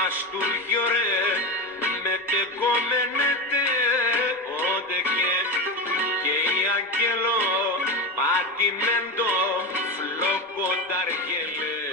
και μαστούργιορε με τεκόμενετε όντε και και η αγγέλο πατημέντο φλοκοταργελέ.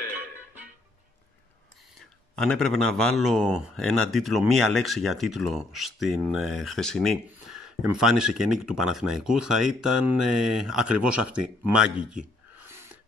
Αν έπρεπε να βάλω ένα τίτλο, μία λέξη για τίτλο στην ε, χθεσινή εμφάνιση και νίκη του Παναθηναϊκού θα ήταν ε, ακριβώς αυτή, μάγικη.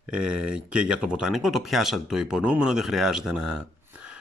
Ε, και για το βοτανικό το πιάσατε το υπονοούμενο, δεν χρειάζεται να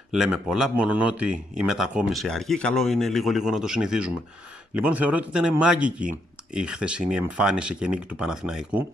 λέμε πολλά, μόνο ότι η μετακόμιση αργεί, καλό είναι λίγο λίγο να το συνηθίζουμε. Λοιπόν, θεωρώ ότι ήταν μάγικη η χθεσινή εμφάνιση και νίκη του Παναθηναϊκού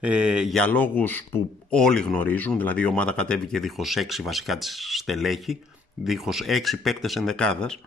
ε, για λόγους που όλοι γνωρίζουν, δηλαδή η ομάδα κατέβηκε δίχως 6 βασικά της στελέχη, δίχως 6 παίκτες ενδεκάδας,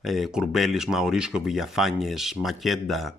ε, Κουρμπέλης, Μαωρίσκο, Βηγιαφάνιες, Μακέντα,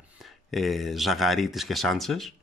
ε, Ζαγαρίτης και Σάντσες,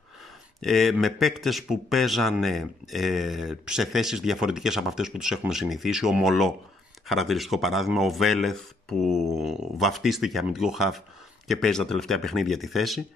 ε, με παίκτες που παίζανε ε, σε θέσεις διαφορετικές από αυτές που τους έχουμε συνηθίσει, ο Μολό, χαρακτηριστικό παράδειγμα, ο Βέλεθ που βαφτίστηκε αμυντικό χαφ και παίζει τα τελευταία παιχνίδια τη θέση,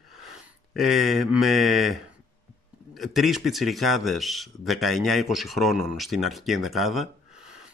ε, με τρεις πιτσιρικάδες 19-20 χρόνων στην αρχική ενδεκάδα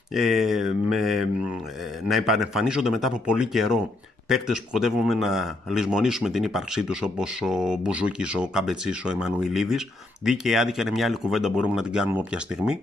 ε, με, ε, να επανεμφανίζονται μετά από πολύ καιρό παίκτες που κοντεύουμε να λησμονήσουμε την ύπαρξή τους όπως ο Μπουζούκης, ο Καμπετσής, ο Εμμανουηλίδης δίκαιη άδικα είναι μια άλλη κουβέντα μπορούμε να την κάνουμε όποια στιγμή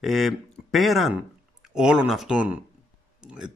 ε, πέραν όλων αυτών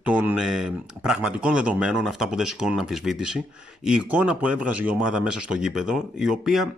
των ε, πραγματικών δεδομένων, αυτά που δεν σηκώνουν αμφισβήτηση, η εικόνα που έβγαζε η ομάδα μέσα στο γήπεδο, η οποία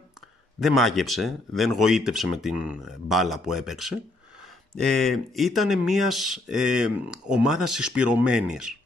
δεν μάγεψε, δεν γοήτευσε με την μπάλα που έπαιξε, ε, ήταν μιας ε, ομάδας συσπηρωμένης.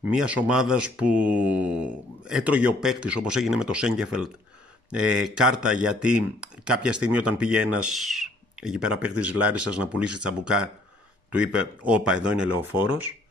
Μιας ομάδας που έτρωγε ο παίκτης όπως έγινε με το Σέγκεφελτ ε, κάρτα γιατί κάποια στιγμή όταν πήγε ένας εκεί πέρα παίκτης Λάρισας να πουλήσει τσαμπουκά του είπε όπα εδώ είναι λεωφόρος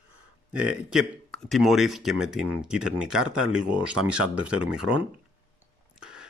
ε, και τιμωρήθηκε με την κίτρινη κάρτα λίγο στα μισά του δευτέρου μηχρόν.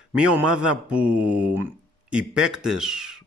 Μία ομάδα που οι παίκτες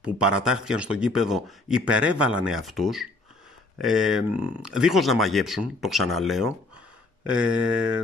που παρατάχθηκαν στο γήπεδο υπερέβαλαν αυτούς ε, δίχως να μαγέψουν, το ξαναλέω ε,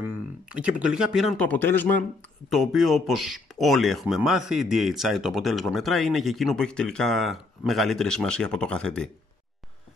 και που τελικά πήραν το αποτέλεσμα το οποίο όπως όλοι έχουμε μάθει DHI το αποτέλεσμα μετράει είναι και εκείνο που έχει τελικά μεγαλύτερη σημασία από το καθετή.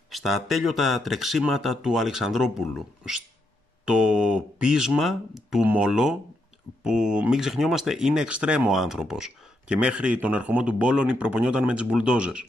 Στα τέλειωτα τρεξίματα του Αλεξανδρόπουλου στο πείσμα του Μολό που μην ξεχνιόμαστε είναι εξτρέμο άνθρωπος και μέχρι τον ερχομό του Μπόλωνη προπονιόταν με τις μπουλντόζες.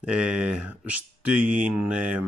Ε, στην ε,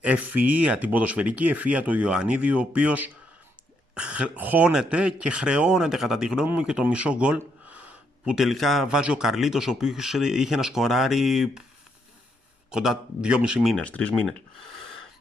ευφυΐα, την ποδοσφαιρική ευφυΐα του Ιωαννίδη ο οποίος χώνεται και χρεώνεται κατά τη γνώμη μου και το μισό γκολ που τελικά βάζει ο Καρλίτος ο οποίος είχε να σκοράρει κοντά δυόμισι μήνες, τρεις μήνες.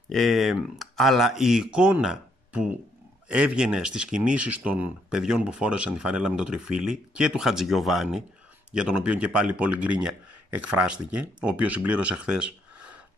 Ε, αλλά η εικόνα που έβγαινε στις κινήσεις των παιδιών που φόρεσαν τη φανέλα με το τριφύλι και του Χατζηγιοβάνη, για τον οποίο και πάλι πολύ γκρίνια εκφράστηκε, ο οποίος συμπλήρωσε χθες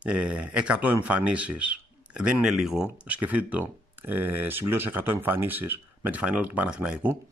100 εμφανίσεις. Δεν είναι λίγο, σκεφτείτε το, ε, συμπλήρωσε 100 εμφανίσεις με τη φανέλα του Παναθηναϊκού.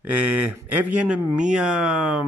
Ε, έβγαινε μία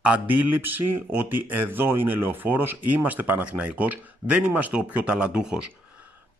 αντίληψη ότι εδώ είναι λεωφόρος, είμαστε Παναθηναϊκός, δεν είμαστε ο πιο ταλαντούχος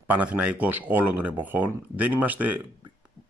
Παναθηναϊκός όλων των εποχών. Δεν είμαστε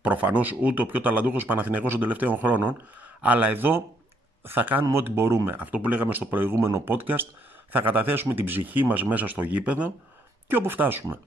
προφανώς ούτε ο πιο ταλαντούχος Παναθηναϊκός των τελευταίων χρόνων, αλλά εδώ θα κάνουμε ό,τι μπορούμε. Αυτό που λέγαμε στο προηγούμενο podcast, θα καταθέσουμε την ψυχή μας μέσα στο γήπεδο και όπου φτάσουμε.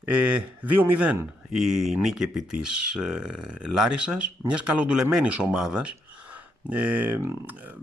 Ε, 2-0 η νίκη επί της ε, Λάρισας, μιας καλοδουλεμένης ομάδας, ε,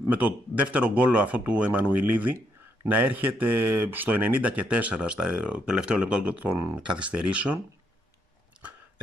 με το δεύτερο γκολ αυτό του Εμμανουηλίδη, να έρχεται στο 90 και 4 στα τελευταίο λεπτό των καθυστερήσεων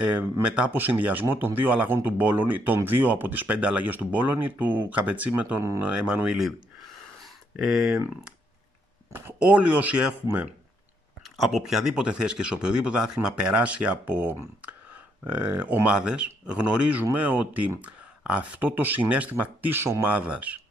ε, μετά από συνδυασμό των δύο αλλαγών του Μπόλωνη, των δύο από τις πέντε αλλαγές του Μπόλωνη, του Καπετσί με τον Εμμανουηλίδη. Ε, όλοι όσοι έχουμε από οποιαδήποτε θέση και σε οποιοδήποτε άθλημα περάσει από ε, ομάδες γνωρίζουμε ότι αυτό το συνέστημα της ομάδας,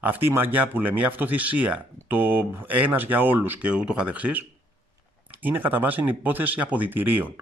αυτή η μαγιά που λέμε, η αυτοθυσία, το ένας για όλους και ούτω καθεξής, είναι κατά βάση υπόθεση αποδητηρίων.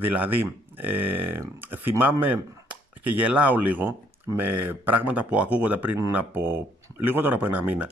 Δηλαδή, ε, θυμάμαι και γελάω λίγο με πράγματα που ακούγονται πριν από λιγότερο από ένα μήνα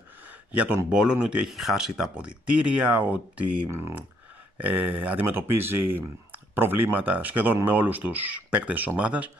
για τον Πόλον ότι έχει χάσει τα αποδητήρια, ότι ε, αντιμετωπίζει προβλήματα σχεδόν με όλους τους παίκτες της ομάδας.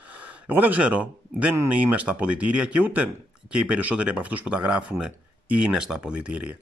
Εγώ δεν ξέρω, δεν είμαι στα αποδητήρια και ούτε και οι περισσότεροι από αυτούς που τα γράφουν είναι στα αποδητήρια.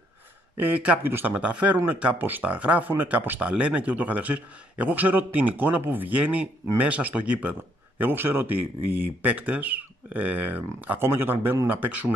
Ε, κάποιοι τους τα μεταφέρουν, κάπως τα γράφουν, κάπως τα λένε και ούτω καθεξής. Εγώ ξέρω την εικόνα που βγαίνει μέσα στο γήπεδο. Εγώ ξέρω ότι οι παίκτες, ε, ακόμα και όταν μπαίνουν να παίξουν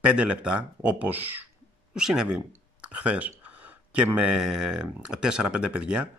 5 λεπτά, όπως συνέβη χθες και με 4-5 παιδιά,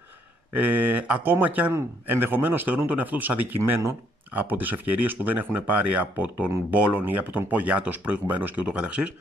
ε, ακόμα κι αν ενδεχομένως θεωρούν τον εαυτό τους αδικημένο από τις ευκαιρίες που δεν έχουν πάρει από τον Μπόλον ή από τον Πογιάτος προηγουμένως και ούτω καθεξής,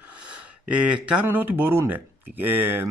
ε, κάνουν ό,τι μπορούν. Ε,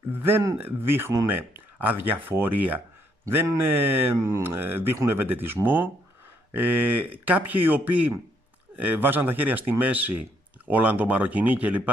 δεν δείχνουν αδιαφορία, δεν ε, δείχνουν ευεντετισμό. Ε, κάποιοι οι οποίοι ε, βάζαν τα χέρια στη μέση, Ολλανδομαροκινοί κλπ,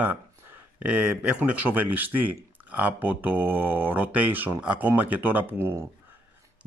ε, έχουν εξοβελιστεί από το rotation ακόμα και τώρα που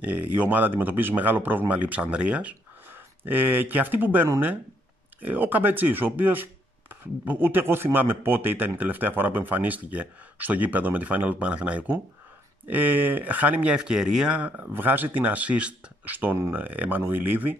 ε, η ομάδα αντιμετωπίζει μεγάλο πρόβλημα λειψανδρίας ε, και αυτοί που μπαίνουν ε, ο Καμπετσής ο οποίος ούτε εγώ θυμάμαι πότε ήταν η τελευταία φορά που εμφανίστηκε στο γήπεδο με τη φανέλα του Παναθηναϊκού. Ε, χάνει μια ευκαιρία βγάζει την assist στον Εμμανουηλίδη.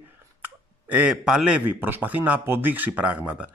Ε, παλεύει, προσπαθεί να αποδείξει πράγματα.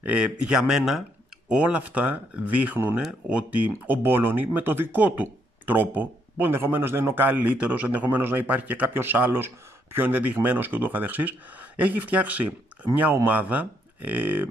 Ε, για μένα όλα αυτά δείχνουν ότι ο Μπόλωνη με το δικό του τρόπο, που ενδεχομένως δεν είναι ο καλύτερος, ενδεχομένως να υπάρχει και κάποιος άλλος πιο ενδεδειγμένος και ούτω καθεξής, έχει φτιάξει μια ομάδα ε,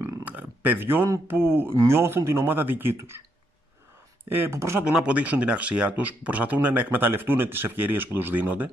παιδιών που νιώθουν την ομάδα δική τους. Ε, που προσπαθούν να αποδείξουν την αξία τους, που προσπαθούν να εκμεταλλευτούν τις ευκαιρίες που τους δίνονται.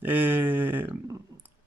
Ε,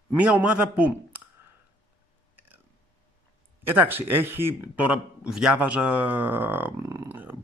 μια ομάδα που Εντάξει, έχει, τώρα διάβαζα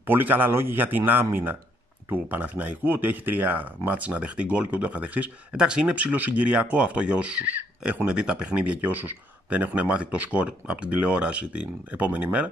πολύ καλά λόγια για την άμυνα του Παναθηναϊκού, ότι έχει τρία μάτς να δεχτεί γκολ και ούτω καθεξής. Εντάξει, είναι ψηλοσυγκυριακό αυτό για όσους έχουν δει τα παιχνίδια και όσους δεν έχουν μάθει το σκορ από την τηλεόραση την επόμενη μέρα.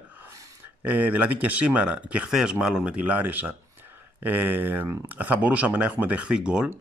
Ε, δηλαδή και σήμερα και χθες μάλλον με τη Λάρισα ε, θα μπορούσαμε να έχουμε δεχθεί γκολ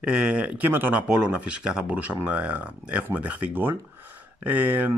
ε, και με τον Απόλλωνα φυσικά θα μπορούσαμε να έχουμε δεχθεί γκολ. Ε,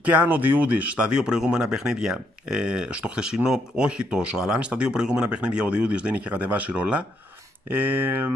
και αν ο Διούδης στα δύο προηγούμενα παιχνίδια, ε, στο χθεσινό όχι τόσο, αλλά αν στα δύο προηγούμενα παιχνίδια ο Διούδης δεν είχε κατεβάσει ρολά, ε,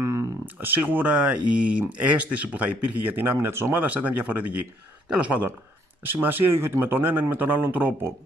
σίγουρα η αίσθηση που θα υπήρχε για την άμυνα της ομάδας θα ήταν διαφορετική. Τέλος πάντων, σημασία έχει ότι με τον έναν ή με τον άλλον τρόπο,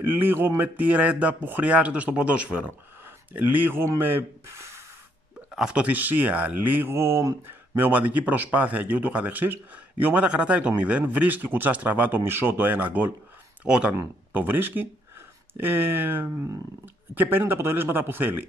λίγο με τη ρέντα που χρειάζεται στο ποδόσφαιρο, λίγο με αυτοθυσία, λίγο με ομαδική προσπάθεια και ούτω καθεξής, η ομάδα κρατάει το 0, βρίσκει κουτσά στραβά το μισό το ένα γκολ όταν το βρίσκει ε, και παίρνει τα αποτελέσματα που θέλει.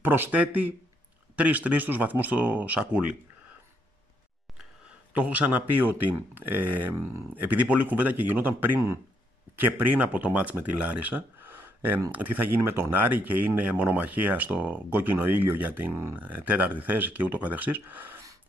Προσθέτει 3-3 τους βαθμούς στο σακούλι. Το έχω ξαναπεί ότι ε, επειδή πολλή κουβέντα και γινόταν πριν και πριν από το μάτς με τη Λάρισα ε, τι θα γίνει με τον Άρη και είναι μονομαχία στο κόκκινο ήλιο για την ε, τέταρτη θέση και ούτω καθεξής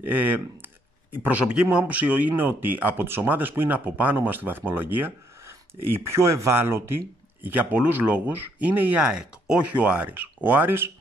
ε, η προσωπική μου άποψη είναι ότι από τις ομάδες που είναι από πάνω μας στη βαθμολογία η πιο ευάλωτη για πολλούς λόγους είναι η ΑΕΚ, όχι ο Άρης. Ο Άρης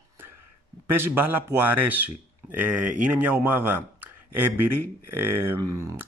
παίζει μπάλα που αρέσει. Ε, είναι μια ομάδα έμπειρη, ε,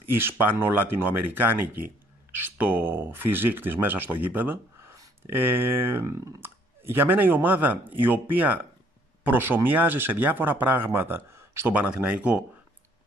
ισπανο-λατινοαμερικάνικη στο φιζίκ της μέσα στο γήπεδο. Ε, για μένα η ομάδα η οποία προσωμιάζει σε διάφορα πράγματα στον Παναθηναϊκό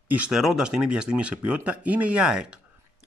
υστερώντας την ίδια στιγμή σε ποιότητα είναι η ΑΕΚ.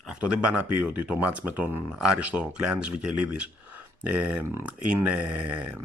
Αυτό δεν πάει να πει ότι το μάτς με τον Άριστο Κλεάνης Βικελίδης ε, είναι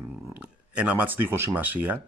ένα μάτς δίχως σημασία.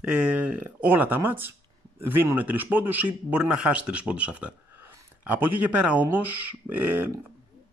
Ε, όλα τα μάτς δίνουν τρεις πόντους ή μπορεί να χάσει τρεις πόντους αυτά. Από εκεί και πέρα όμως, ε,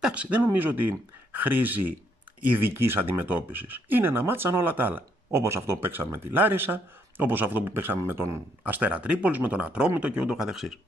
εντάξει, δεν νομίζω ότι χρήζει ειδική αντιμετώπισης. Είναι ένα μάτς σαν όλα τα άλλα. Όπως αυτό που παίξαμε με τη Λάρισα, όπως αυτό που παίξαμε με τον Αστέρα Τρίπολης, με τον Ατρόμητο και ούτω καθεξής.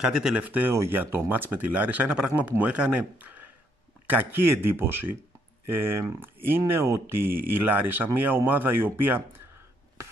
Κάτι τελευταίο για το μάτς με τη Λάρισα, ένα πράγμα που μου έκανε κακή εντύπωση, ε, είναι ότι η Λάρισα, μια ομάδα η οποία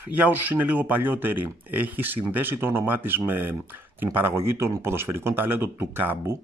για όσους είναι λίγο παλιότεροι έχει συνδέσει το όνομά της με την παραγωγή των ποδοσφαιρικών ταλέντων του Κάμπου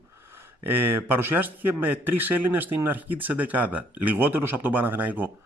ε, παρουσιάστηκε με τρεις Έλληνες στην αρχική της εντεκάδα, λιγότερους από τον Παναθηναϊκό.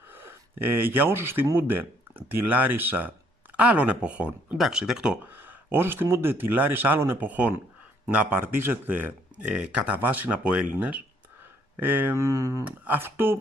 Ε, για όσους θυμούνται τη Λάρισα άλλων εποχών, εντάξει δεκτό, όσους θυμούνται τη Λάρισα άλλων εποχών να απαρτίζεται ε, κατά βάση από Έλληνες, ε, αυτό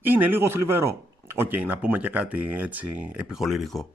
είναι λίγο θλιβερό. Οκ, να πούμε και κάτι έτσι επικολυρικό.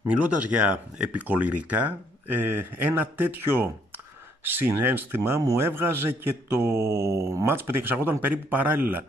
Μιλώντας για επικολυρικά, ε, ένα τέτοιο συναίσθημα μου έβγαζε και το μάτς που διεξαγόταν περίπου παράλληλα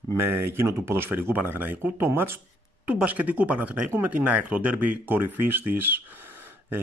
με εκείνο του ποδοσφαιρικού Παναθηναϊκού, το μάτς του μπασκετικού Παναθηναϊκού με την ΑΕΚ, το ντέρμπι κορυφής της ε,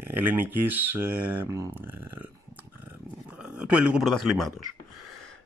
ελληνικής, ε, ε, του ελληνικού πρωταθλήματος.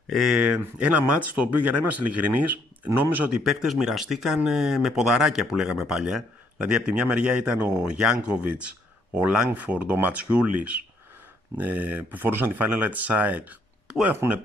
Ε, ένα μάτς το οποίο για να είμαστε ειλικρινείς νόμιζα ότι οι παίκτες μοιραστήκαν με ποδαράκια που λέγαμε παλιά. Δηλαδή από τη μια μεριά ήταν ο Γιάνκοβιτς, ο Λάγκφορντ, ο Ματσιούλης ε, που φορούσαν τη φανέλα της ΑΕΚ που έχουν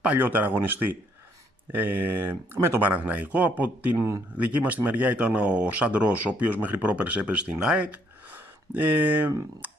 παλιότερα αγωνιστεί ε, με τον Παναθηναϊκό. Από την δική μας τη μεριά ήταν ο Σαντρός, ο οποίος μέχρι πρόπερς έπαιζε στην ΑΕΚ. Ε,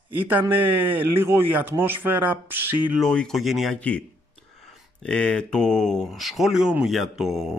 ήταν λίγο η ατμόσφαιρα ψιλο-οικογενειακή. Ε, το σχόλιο μου για το,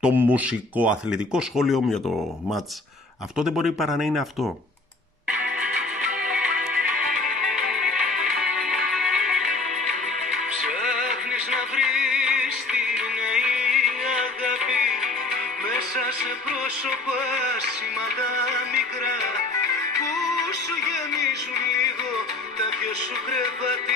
το μουσικό αθλητικό σχόλιο μου για το μάτς αυτό δεν μπορεί παρά να είναι αυτό.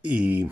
Η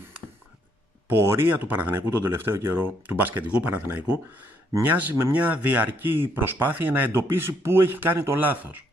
πορεία του Παναθηναϊκού τον τελευταίο καιρό, του μπασκετικού Παναθηναϊκού, μοιάζει με μια διαρκή προσπάθεια να εντοπίσει πού έχει κάνει το λάθος.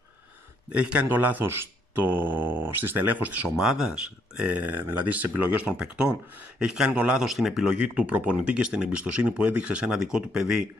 Έχει κάνει το λάθος το, στη στελέχωση της ομάδας, ε, δηλαδή στις επιλογές των παικτών. Έχει κάνει το λάθος στην επιλογή του προπονητή και στην εμπιστοσύνη που έδειξε σε ένα δικό του παιδί,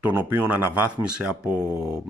τον οποίο αναβάθμισε από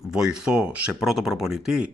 βοηθό σε πρώτο προπονητή.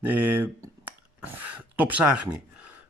Ε, το ψάχνει.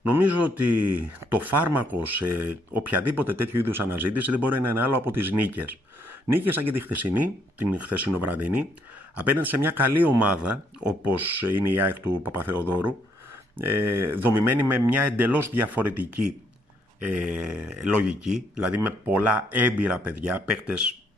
Νομίζω ότι το φάρμακο σε οποιαδήποτε τέτοιου είδους αναζήτηση δεν μπορεί να είναι άλλο από τις νίκες. Νίκες σαν και τη χθεσινή, την χθεσινοβραδινή, απέναντι σε μια καλή ομάδα όπως είναι η ΑΕΚ του Παπαθεοδόρου, ε, δομημένη με μια εντελώς διαφορετική ε, λογική, δηλαδή με πολλά έμπειρα παιδιά, παίκτες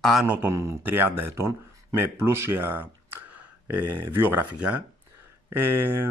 άνω των 30 ετών, με πλούσια ε, βιογραφικά ε,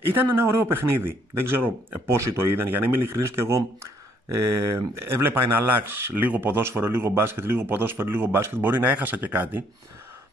ήταν ένα ωραίο παιχνίδι. Δεν ξέρω πόσοι το είδαν. Για να είμαι ειλικρινής και εγώ ε, έβλεπα ένα αλλάξ. Λίγο ποδόσφαιρο, λίγο μπάσκετ, λίγο ποδόσφαιρο, λίγο μπάσκετ. Μπορεί να έχασα και κάτι.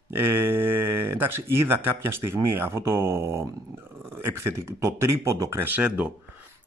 Ε, εντάξει, είδα κάποια στιγμή αυτό το, επιθετικό, το τρίποντο κρεσέντο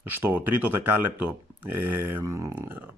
στο τρίτο δεκάλεπτο ε,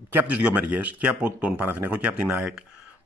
και από τις δύο μεριές και από τον Παναθηναϊκό και από την ΑΕΚ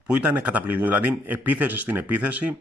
που ήταν καταπληκτικό. Δηλαδή επίθεση στην επίθεση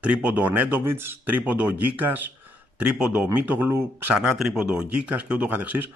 τρίποντο ο Νέντοβιτς, τρίποντο ο Γκίκας, τρίποντο ο Μίτογλου, ξανά τρίποντο ο Γκίκας και ούτω καθεξής.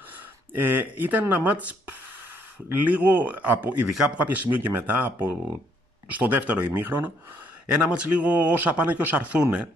Ε, ήταν ένα μάτς λίγο, από, ειδικά από κάποια σημεία και μετά, από, στο δεύτερο ημίχρονο, ένα μάτς λίγο όσα πάνε και όσα αρθούνε,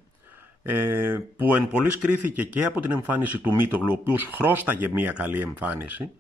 ε, που εν πολλής κρίθηκε και από την εμφάνιση του Μίτογλου, ο οποίος χρώσταγε μια καλή εμφάνιση,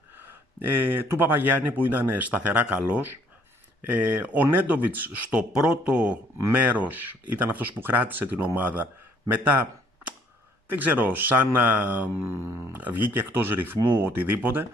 ε, του Παπαγιάννη που ήταν σταθερά καλός, ε, ο Νέντοβιτς στο πρώτο μέρος ήταν αυτός που κράτησε την ομάδα. Μετά, δεν ξέρω, σαν να βγήκε εκτός ρυθμού οτιδήποτε.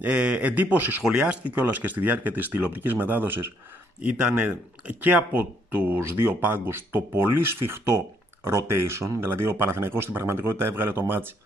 Ε, εντύπωση σχολιάστηκε κιόλας και στη διάρκεια της τηλεοπτικής μετάδοσης. Ήταν και από τους δύο πάγκους το πολύ σφιχτό rotation, δηλαδή ο Παναθηναϊκός στην πραγματικότητα έβγαλε το μάτς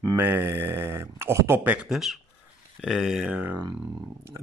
με 8 παίκτες ε,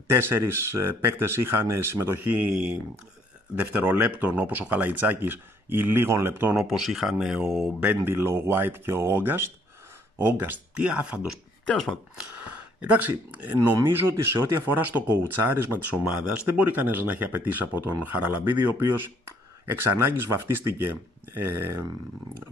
τέσσερις ε, παίκτες είχαν συμμετοχή δευτερολέπτων όπως ο Καλαϊτσάκης ή λίγων λεπτών όπως είχαν ο Μπέντιλ, ο White και ο Όγκαστ. Όγκαστ, τι άφαντος, τέλος πάντων. Εντάξει, νομίζω ότι σε ό,τι αφορά στο κοουτσάρισμα της ομάδας δεν μπορεί κανένας να έχει απαιτήσει από τον Χαραλαμπίδη ο οποίος εξ ανάγκης βαφτίστηκε ε,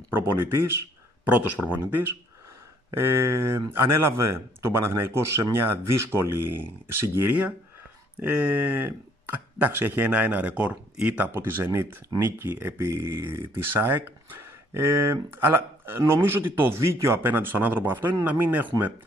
προπονητής, πρώτος προπονητής ε, ανέλαβε τον Παναθηναϊκό σε μια δύσκολη συγκυρία. Ε, εντάξει, έχει ένα-ένα ρεκόρ ήττα από τη Zenit νίκη επί της ΑΕΚ. Ε, αλλά νομίζω ότι το δίκαιο απέναντι στον άνθρωπο αυτό είναι να μην έχουμε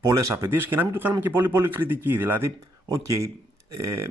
πολλές απαιτήσεις και να μην του κάνουμε και πολύ πολύ κριτική. Δηλαδή, OK, okay, ε,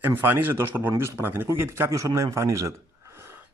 εμφανίζεται ως προπονητής του Παναθηνικού γιατί κάποιος πρέπει να εμφανίζεται.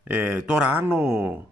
Ε, τώρα αν ο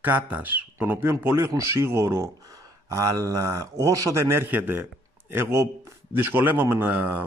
Κάτας, τον οποίο πολλοί έχουν σίγουρο, αλλά όσο δεν έρχεται, εγώ δυσκολεύομαι να ε,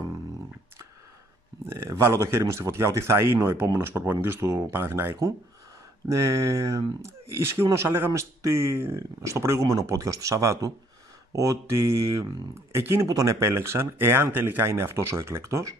βάλω το χέρι μου στη φωτιά ότι θα είναι ο επόμενος προπονητής του Παναθηναϊκού. Ε, ισχύουν όσα λέγαμε στη, στο προηγούμενο podcast του Σαββάτου, ότι εκείνοι που τον επέλεξαν, εάν τελικά είναι αυτός ο εκλεκτός,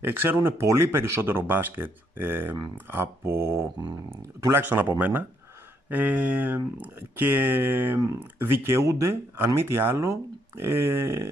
ε, ξέρουν πολύ περισσότερο μπάσκετ ε, από, τουλάχιστον από μένα ε, και δικαιούνται, αν μη τι άλλο, ε,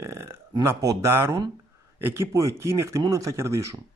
να ποντάρουν εκεί που εκείνοι εκτιμούν ότι θα κερδίσουν.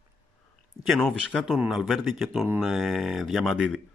Και εννοώ φυσικά τον Αλβέρτη και τον ε, Διαμαντίδη.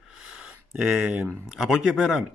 Ε, από εκεί και πέρα,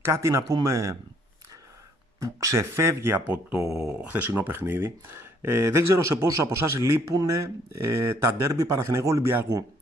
κάτι να πούμε που ξεφεύγει από το χθεσινό παιχνίδι. δεν ξέρω σε πόσους από εσάς λείπουν τα ντέρμπι Παραθυνεγού Ολυμπιακού.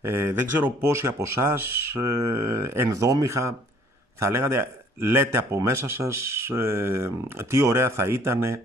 Ε, δεν ξέρω πόσοι από εσάς ε, ενδόμηχα θα λέγατε, λέτε από μέσα σας ε, τι ωραία θα ήταν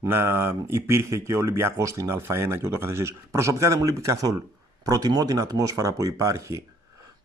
να υπήρχε και ο Ολυμπιακός στην Α1 και ούτω καθεσής. Προσωπικά δεν μου λείπει καθόλου. Προτιμώ την ατμόσφαιρα που υπάρχει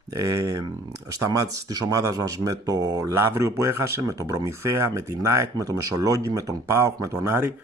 ε, στα μάτς της ομάδας μας με το Λαύριο που έχασε, με τον Προμηθέα, με την ΑΕΚ, με τον Μεσολόγγι, με τον ΠΑΟΚ, με τον Άρη.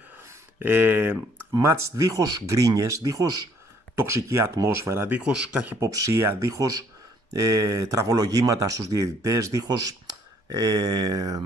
Ε, μάτς δίχως γκρίνιες, δίχως τοξική ατμόσφαιρα, δίχως καχυποψία, δίχως ε, τραβολογήματα στους διαιτητές, δίχως ε,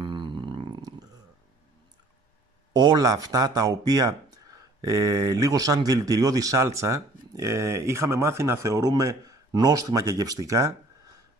όλα αυτά τα οποία ε, λίγο σαν δηλητηριώδη σάλτσα ε, είχαμε μάθει να θεωρούμε νόστιμα και γευστικά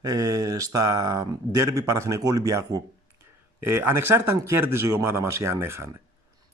ε, στα ντέρμπι Παραθυνικού Ολυμπιακού. Ε, ανεξάρτητα αν κέρδιζε η ομάδα μας ή αν έχανε.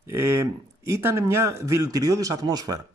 Ε, ήταν μια δηλητηριώδης ατμόσφαιρα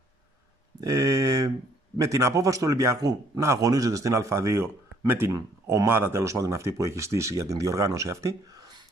ε, με την απόφαση του Ολυμπιακού να αγωνίζεται στην Α2 με την ομάδα τέλος πάντων αυτή που έχει στήσει για την διοργάνωση αυτή.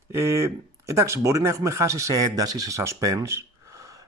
Ε, εντάξει, μπορεί να έχουμε χάσει σε ένταση, σε suspense,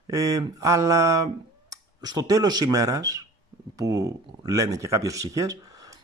ε, αλλά στο τέλος της ημέρας, που λένε και κάποιες ψυχές,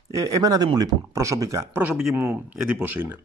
ε, εμένα δεν μου λείπουν προσωπικά. Προσωπική μου εντύπωση είναι.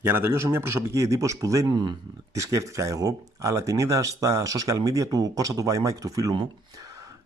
Για να τελειώσω μια προσωπική εντύπωση που δεν τη σκέφτηκα εγώ, αλλά την είδα στα social media του Κώστα του Βαϊμάκη, του φίλου μου,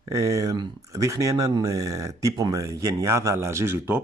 ε, δείχνει έναν ε, τύπο με γενιάδα αλλά ζίζει top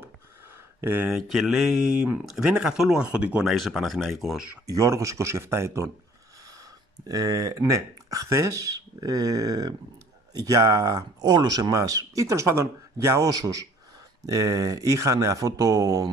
ε, και λέει δεν είναι καθόλου αγχωτικό να είσαι Παναθηναϊκός Γιώργος 27 ετών ε, ναι, χθες ε, για όλους εμάς ή τέλος πάντων για όσους ε, είχαν αυτό το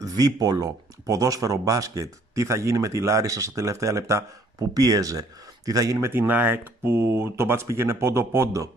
δίπολο ποδόσφαιρο μπάσκετ τι θα γίνει με τη Λάρισα στα τελευταία λεπτά που πίεζε τι θα γίνει με την ΑΕΚ που το μπάτς πήγαινε πόντο πόντο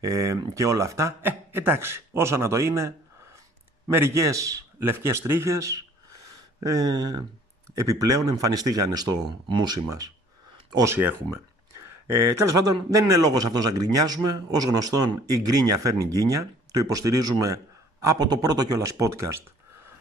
ε, και όλα αυτά. Ε, εντάξει, όσο να το είναι, μερικές λευκές τρίχες ε, επιπλέον εμφανιστήκανε στο μουσι μας, όσοι έχουμε. Ε, Τέλος πάντων, δεν είναι λόγος αυτός να γκρινιάζουμε. Ως γνωστόν, η γκρίνια φέρνει γκίνια. Το υποστηρίζουμε από το πρώτο κιόλας podcast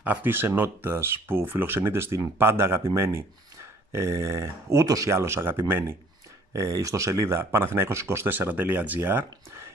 αυτής της ενότητας που φιλοξενείται στην πάντα αγαπημένη, ε, ούτως ή άλλως αγαπημένη, ε, ιστοσελίδα παναθηναϊκός24.gr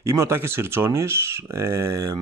Είμαι ο Τάκης Σιρτσόνης. Ε,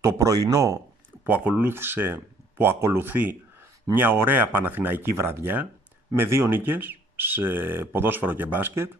το πρωινό που, ακολούθησε, που ακολουθεί μια ωραία Παναθηναϊκή βραδιά με δύο νίκες σε ποδόσφαιρο και μπάσκετ.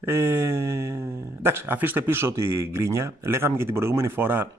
Ε, εντάξει, αφήστε πίσω τη γκρίνια. Λέγαμε και την προηγούμενη φορά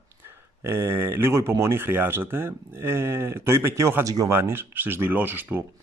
ε, λίγο υπομονή χρειάζεται. Ε, το είπε και ο Χατζηγιοβάνης στις δηλώσεις του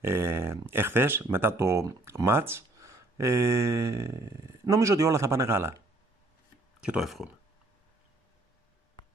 ε, εχθές μετά το μάτς. Ε, νομίζω ότι όλα θα πάνε γάλα και το εύχομαι.